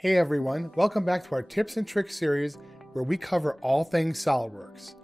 Hey everyone, welcome back to our tips and tricks series where we cover all things SOLIDWORKS.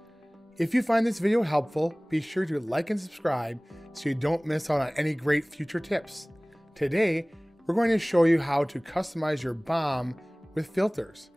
If you find this video helpful, be sure to like and subscribe so you don't miss out on any great future tips. Today, we're going to show you how to customize your BOM with filters.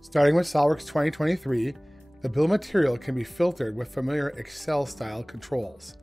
Starting with SOLIDWORKS 2023, the bill material can be filtered with familiar Excel style controls.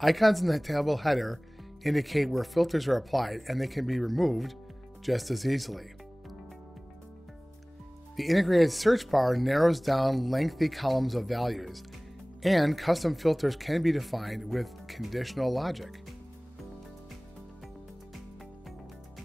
Icons in the table header indicate where filters are applied and they can be removed just as easily. The integrated search bar narrows down lengthy columns of values, and custom filters can be defined with conditional logic.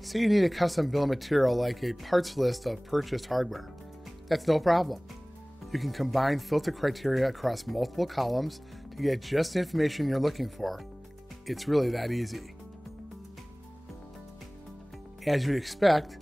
Say you need a custom bill of material like a parts list of purchased hardware. That's no problem. You can combine filter criteria across multiple columns to get just the information you're looking for. It's really that easy. As you'd expect,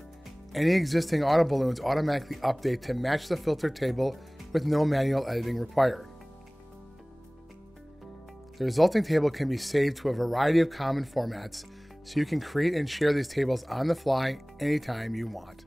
any existing auto balloons automatically update to match the filter table with no manual editing required. The resulting table can be saved to a variety of common formats so you can create and share these tables on the fly anytime you want.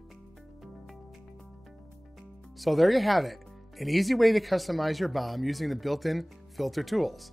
So there you have it, an easy way to customize your BOM using the built-in filter tools.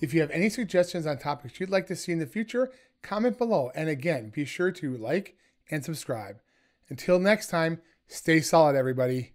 If you have any suggestions on topics you'd like to see in the future, comment below. And again, be sure to like and subscribe. Until next time, stay solid, everybody.